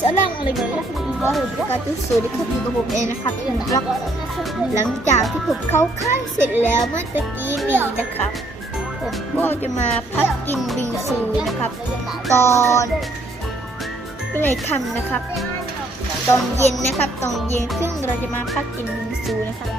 สลามอะไรกันล่ะก็คือการจุดสูตรที่เขาอยู่กับผมเองนะครับที่บล็อกหลังจากที่ผมเข้าค่ายเสร็จแล้วเมื่อตะกี้นี้นะครับผมก็จะมาพักกินบิงซูนะครับ ตอนใกล้ค่ำนะครับ ตอนเย็นนะครับตอนเย็นซึ่งเราจะมาพักกินบิงซูนะครับ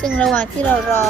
ซึ่งระหว่างที่เรารอ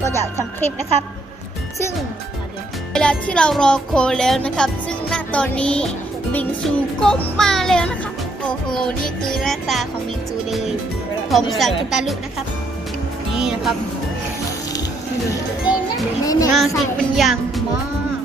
ก็อยากทำคลิปนะครับ ซึ่งเวลาที่เรารอโคแล้วนะครับ ซึ่งณตอนนี้บิงซูก็มาแล้วนะครับ โอ้โห นี่คือหน้าตาของบิงซูเลย ผมสั่งกินตาลุนะครับ นี่นะครับน่ากินเป็นอย่างมาก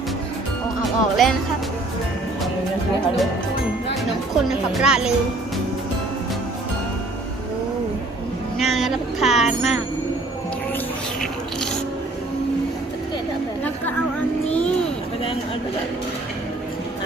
เอาเอาออกแล้วนะครับน้ำข้นนะครับราดเลยน่ารับประทานมาก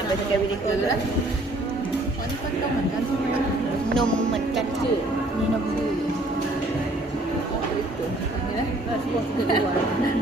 อะไปสแกนวิดีโอเลยนมเหมือนกันค่ะนี่นมดื้อ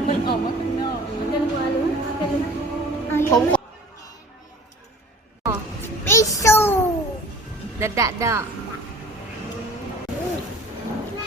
มันออกมาข้างนอกผมปิซูดะดะดะ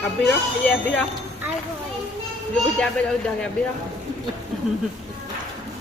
Habis dah, ya habis dah. อร่อย Dia berjam dah dah habis dah.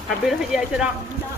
Habis dah ya je dah. เผ็ดไหมเดี๋ยวเหรอหว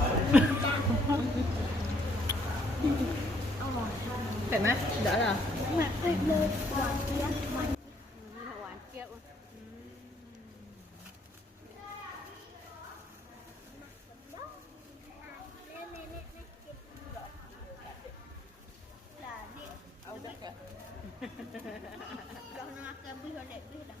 านเจี๊ยบอยา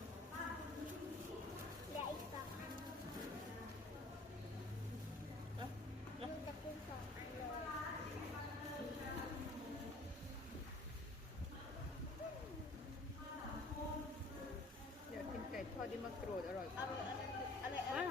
กินไก่ทอดที่มะกรูดอร่อยอะไรอะไร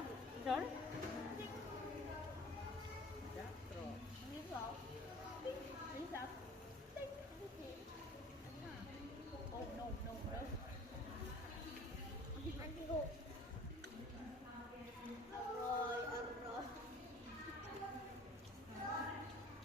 ร้อน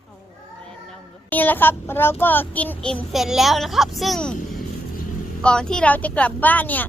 เอาแนะนำเลยนี่แหละครับเราก็กินอิ่มเสร็จแล้วนะครับ ซึ่งก่อนที่เราจะกลับบ้านเนี่ย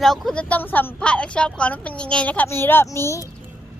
เราก็จะต้องสัมภาษณ์และชอบก่อนว่าเป็นยังไงนะครับ ในรอบนี้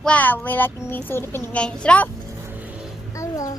ว่าเวลากินบิงซูได้เป็นยังไงชอบอร่อย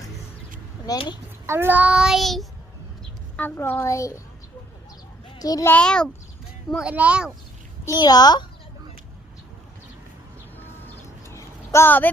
อะไรนี่อร่อยอร่อย กินแล้วหมดแล้วจริงเหรอก็บ๊ายบาย